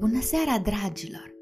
Bună seara, dragilor!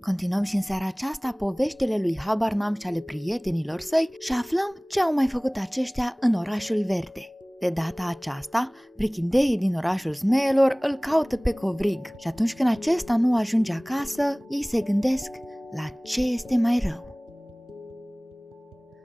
Continuăm și în seara aceasta poveștile lui Habarnam și ale prietenilor săi și aflăm ce au mai făcut aceștia în orașul verde. De data aceasta, prichindeii din orașul Zmeelor îl caută pe Covrig și atunci când acesta nu ajunge acasă, ei se gândesc la ce este mai rău.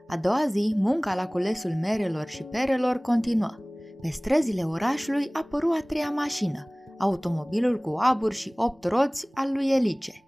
A doua zi, munca la culesul merelor și perelor continuă. Pe străzile orașului apăru a treia mașină, automobilul cu abur și opt roți al lui Elice.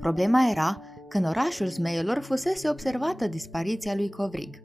Problema era că în orașul zmeilor fusese observată dispariția lui Covrig.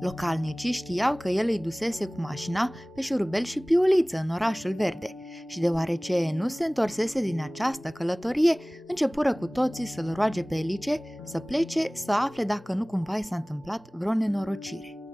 Localnicii știau că el îi dusese cu mașina pe șurubel și piuliță în orașul verde și deoarece nu se întorsese din această călătorie, începură cu toții să-l roage pe Elice să plece să afle dacă nu cumva i s-a întâmplat vreo nenorocire.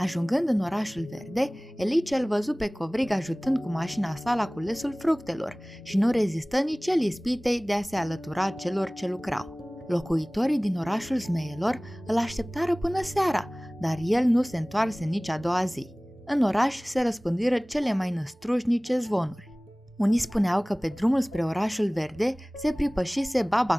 Ajungând în orașul verde, Elice îl văzu pe Covrig ajutând cu mașina sa la culesul fructelor și nu rezistă nici el ispitei de a se alătura celor ce lucrau. Locuitorii din orașul zmeielor îl așteptară până seara, dar el nu se întoarse nici a doua zi. În oraș se răspândiră cele mai năstrușnice zvonuri. Unii spuneau că pe drumul spre orașul verde se pripășise baba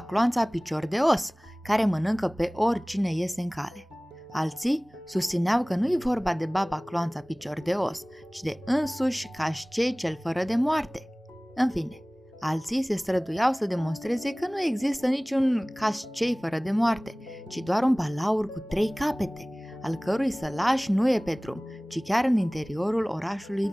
cloanța picior de os, care mănâncă pe oricine iese în cale. Alții susțineau că nu e vorba de baba cloanța picior de os, ci de însuși cașcei cel fără de moarte. În fine, alții se străduiau să demonstreze că nu există niciun cașcei fără de moarte, ci doar un balaur cu trei capete, al cărui sălaș nu e pe drum, ci chiar în interiorul orașului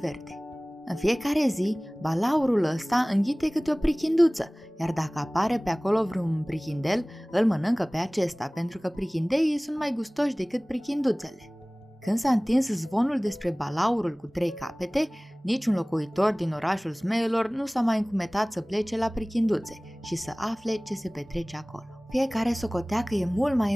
verde. În fiecare zi, balaurul ăsta înghite câte o prichinduță, iar dacă apare pe acolo vreun prichindel, îl mănâncă pe acesta, pentru că prichindeii sunt mai gustoși decât prichinduțele. Când s-a întins zvonul despre balaurul cu trei capete, niciun locuitor din orașul Smeilor nu s-a mai încumetat să plece la prichinduțe și să afle ce se petrece acolo. Fiecare socotea că e mult mai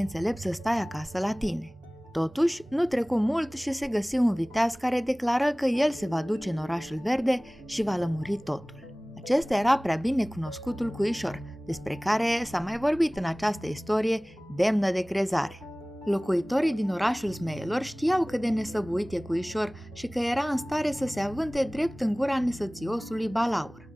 înțelept să stai acasă la tine. Totuși, nu trecu mult și se găsi un viteaz care declară că el se va duce în orașul verde și va lămuri totul. Acesta era prea bine cunoscutul cuișor, despre care s-a mai vorbit în această istorie demnă de crezare. Locuitorii din orașul Zmeelor știau că de nesăbuit e cuișor și că era în stare să se avânte drept în gura nesățiosului Balaur.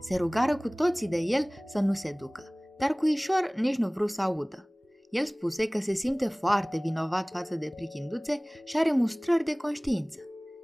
Se rugară cu toții de el să nu se ducă, dar cuișor nici nu vrut să audă. El spuse că se simte foarte vinovat față de prichinduțe și are mustrări de conștiință.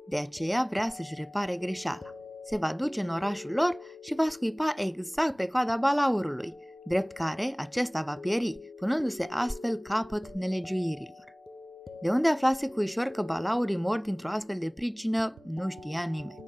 De aceea vrea să-și repare greșeala. Se va duce în orașul lor și va scuipa exact pe coada balaurului, drept care acesta va pieri, punându-se astfel capăt nelegiuirilor. De unde aflase Cuișor că balaurii mor dintr-o astfel de pricină, nu știa nimeni.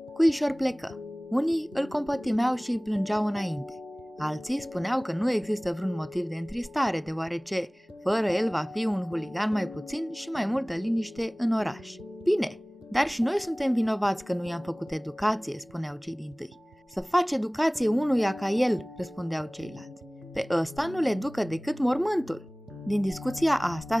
Cuișor plecă. Unii îl compătimeau și îi plângeau înainte. Alții spuneau că nu există vreun motiv de întristare, deoarece fără el va fi un huligan mai puțin și mai multă liniște în oraș. Bine, dar și noi suntem vinovați că nu i-am făcut educație, spuneau cei din tâi. Să faci educație unuia ca el, răspundeau ceilalți. Pe ăsta nu le ducă decât mormântul. Din discuția asta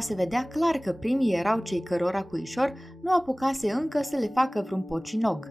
se vedea clar că primii erau cei cărora cuișor nu apucase încă să le facă vreun pocinog,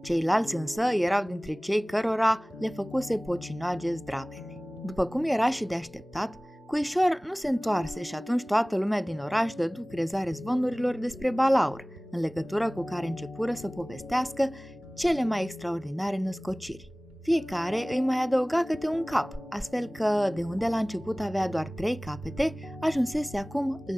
Ceilalți însă erau dintre cei cărora le făcuse pocinoage zdravene. După cum era și de așteptat, Cuișor nu se întoarse și atunci toată lumea din oraș dădu crezare zvonurilor despre balaur, în legătură cu care începură să povestească cele mai extraordinare născociri. Fiecare îi mai adăuga câte un cap, astfel că de unde la început avea doar trei capete, ajunsese acum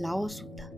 la o sută.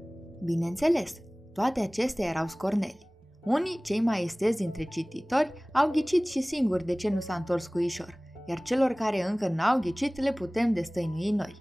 Bineînțeles, toate acestea erau scorneli. Unii, cei mai estezi dintre cititori, au ghicit și singuri de ce nu s-a întors cuișor, iar celor care încă n-au ghicit le putem destăinui noi.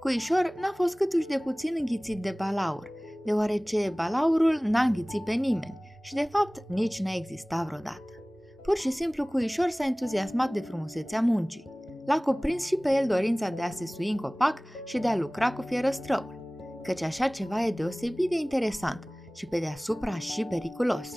Cuișor n-a fost câtuși de puțin înghițit de balaur, deoarece balaurul n-a înghițit pe nimeni și de fapt nici n-a existat vreodată. Pur și simplu Cuișor s-a entuziasmat de frumusețea muncii. L-a cuprins și pe el dorința de a se sui în copac și de a lucra cu fierăstrăul, căci așa ceva e deosebit de interesant și pe deasupra și periculos.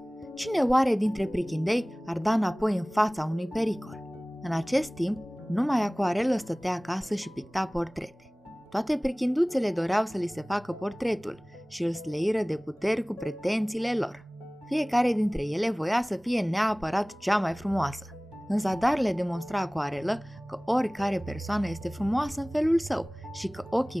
Cine oare dintre prichindei ar da înapoi în fața unui pericol? În acest timp, numai acoarelă stătea acasă și picta portrete. Toate prichinduțele doreau să li se facă portretul și îl sleiră de puteri cu pretențiile lor. Fiecare dintre ele voia să fie neapărat cea mai frumoasă. În zadar le demonstra acoarelă că oricare persoană este frumoasă în felul său și că ochii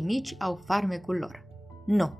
mici au farmecul lor. Nu,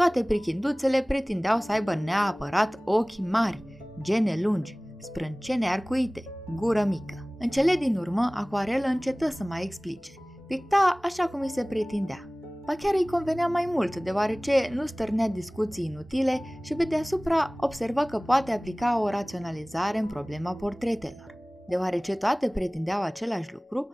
toate prichinduțele pretindeau să aibă neapărat ochi mari, gene lungi, sprâncene arcuite, gură mică. În cele din urmă, Aquarelă încetă să mai explice. Picta așa cum îi se pretindea. Ba chiar îi convenea mai mult, deoarece nu stârnea discuții inutile și pe deasupra observă că poate aplica o raționalizare în problema portretelor. Deoarece toate pretindeau același lucru,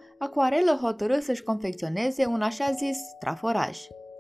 Aquarelă hotărâ să-și confecționeze un așa zis traforaj.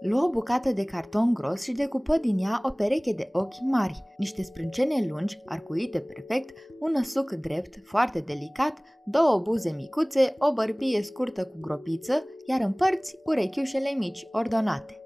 Luă o bucată de carton gros și decupă din ea o pereche de ochi mari, niște sprâncene lungi, arcuite perfect, un năsuc drept, foarte delicat, două buze micuțe, o bărbie scurtă cu gropiță, iar în părți urechiușele mici, ordonate.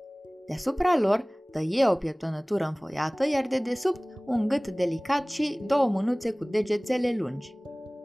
Deasupra lor tăie o pieptănătură înfoiată, iar de desubt un gât delicat și două mânuțe cu degețele lungi.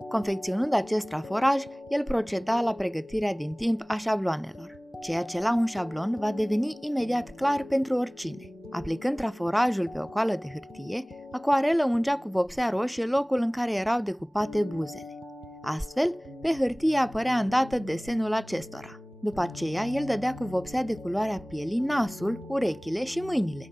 Confecționând acest traforaj, el proceda la pregătirea din timp a șabloanelor. Ceea ce la un șablon va deveni imediat clar pentru oricine. Aplicând traforajul pe o coală de hârtie, acoarelă ungea cu vopsea roșie locul în care erau decupate buzele. Astfel, pe hârtie apărea îndată desenul acestora. După aceea, el dădea cu vopsea de culoarea pielii nasul, urechile și mâinile.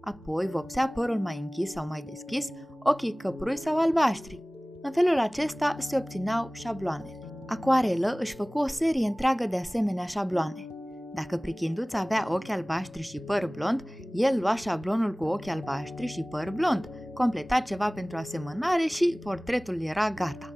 Apoi vopsea părul mai închis sau mai deschis, ochii căprui sau albaștri. În felul acesta se obțineau șabloanele. Acoarelă își făcu o serie întreagă de asemenea șabloane. Dacă prichinduț avea ochi albaștri și păr blond, el lua șablonul cu ochi albaștri și păr blond, completa ceva pentru asemănare și portretul era gata.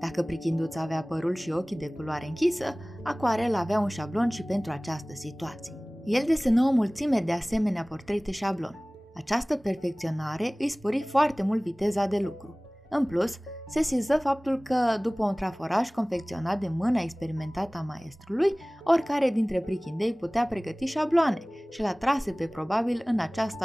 Dacă prichinduț avea părul și ochii de culoare închisă, Aquarel avea un șablon și pentru această situație. El desenă o mulțime de asemenea portrete șablon. Această perfecționare îi spori foarte mult viteza de lucru. În plus, se siză faptul că, după un traforaj confecționat de mâna experimentată a maestrului, oricare dintre prichindei putea pregăti șabloane și l-a trase pe probabil în această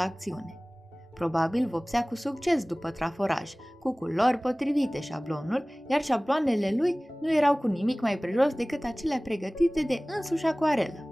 acțiune. Probabil vopsea cu succes după traforaj, cu culori potrivite șablonul, iar șabloanele lui nu erau cu nimic mai prejos decât acelea pregătite de însuși acoarelă.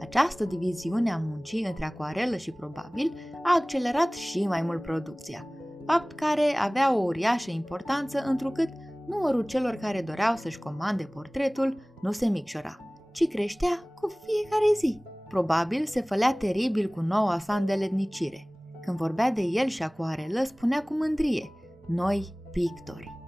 Această diviziune a muncii între acoarelă și probabil a accelerat și mai mult producția, fapt care avea o uriașă importanță întrucât numărul celor care doreau să-și comande portretul nu se micșora, ci creștea cu fiecare zi. Probabil se fălea teribil cu noua sa îndeletnicire. Când vorbea de el și acuarelă, spunea cu mândrie, noi pictori.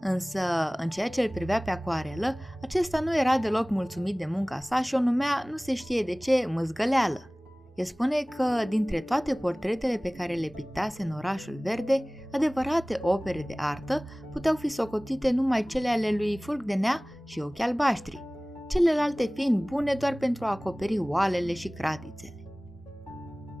Însă, în ceea ce îl privea pe acuarelă, acesta nu era deloc mulțumit de munca sa și o numea, nu se știe de ce, măzgăleală. El spune că dintre toate portretele pe care le pictase în orașul verde, adevărate opere de artă puteau fi socotite numai cele ale lui Fulg de Nea și ochi albaștri, celelalte fiind bune doar pentru a acoperi oalele și cratițele.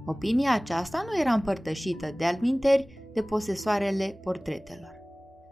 Opinia aceasta nu era împărtășită de alminteri de posesoarele portretelor.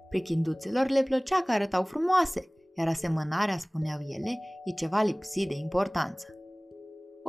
Prichinduțelor le plăcea că arătau frumoase, iar asemănarea, spuneau ele, e ceva lipsit de importanță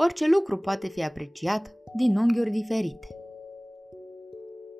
orice lucru poate fi apreciat din unghiuri diferite.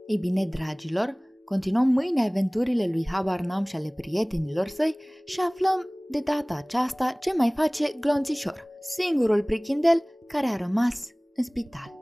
Ei bine, dragilor, continuăm mâine aventurile lui Habarnam și ale prietenilor săi și aflăm de data aceasta ce mai face Glonțișor, singurul prichindel care a rămas în spital.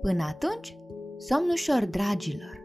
Până atunci, somn ușor, dragilor!